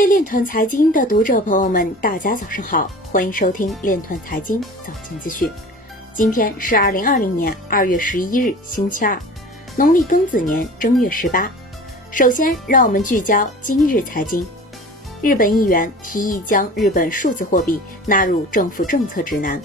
位链团财经的读者朋友们，大家早上好，欢迎收听链团财经早间资讯。今天是二零二零年二月十一日，星期二，农历庚子年正月十八。首先，让我们聚焦今日财经。日本议员提议将日本数字货币纳入政府政策指南。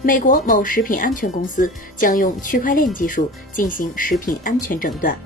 美国某食品安全公司将用区块链技术进行食品安全诊断。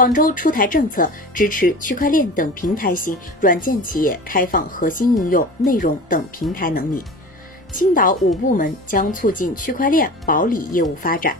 广州出台政策，支持区块链等平台型软件企业开放核心应用、内容等平台能力。青岛五部门将促进区块链保理业务发展。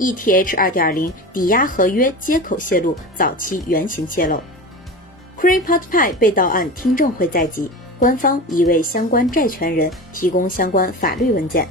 ETH 二点零抵押合约接口泄露早期原型泄露。CryptoPie 被盗案听证会在即，官方已为相关债权人提供相关法律文件。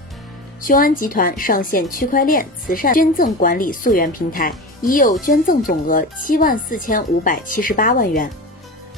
雄安集团上线区块链慈善捐赠管理溯源平台。已有捐赠总额七万四千五百七十八万元。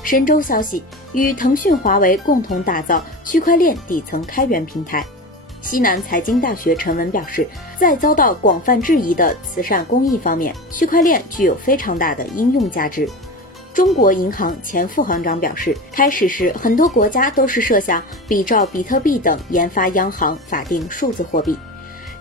神州消息，与腾讯、华为共同打造区块链底层开源平台。西南财经大学陈文表示，在遭到广泛质疑的慈善公益方面，区块链具有非常大的应用价值。中国银行前副行长表示，开始时很多国家都是设想比照比特币等研发央行法定数字货币。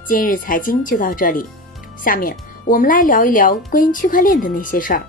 今日财经就到这里，下面。我们来聊一聊关于区块链的那些事儿。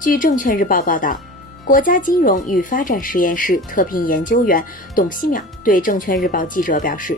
据证券日报报道，国家金融与发展实验室特聘研究员董希淼对证券日报记者表示，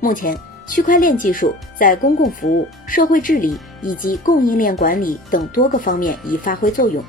目前区块链技术在公共服务、社会治理以及供应链管理等多个方面已发挥作用。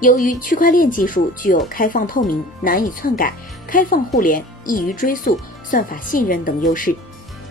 由于区块链技术具有开放透明、难以篡改、开放互联、易于追溯、算法信任等优势。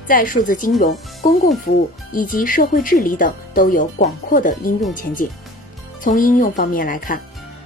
在数字金融、公共服务以及社会治理等都有广阔的应用前景。从应用方面来看，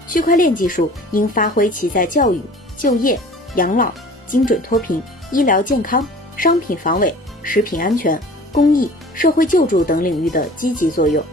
区块链技术应发挥其在教育、就业、养老、精准脱贫、医疗健康、商品防伪、食品安全、公益、社会救助等领域的积极作用，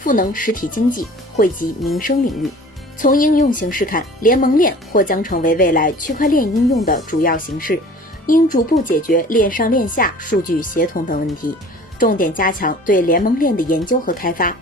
赋能实体经济，惠及民生领域。从应用形式看，联盟链或将成为未来区块链应用的主要形式。应逐步解决链上链下数据协同等问题，重点加强对联盟链的研究和开发。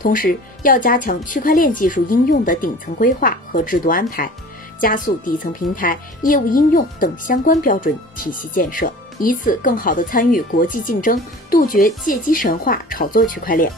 同时，要加强区块链技术应用的顶层规划和制度安排，加速底层平台、业务应用等相关标准体系建设，以此更好地参与国际竞争，杜绝借机神话炒作区块链。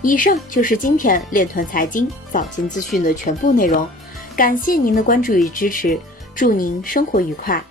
以上就是今天链团财经早间资讯的全部内容，感谢您的关注与支持，祝您生活愉快。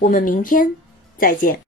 我们明天再见。